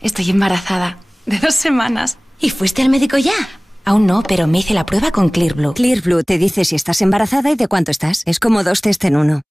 Estoy embarazada. De dos semanas. ¿Y fuiste al médico ya? Aún no, pero me hice la prueba con clear Clearblue. Clearblue te dice si estás embarazada y de cuánto estás. Es como dos test en uno.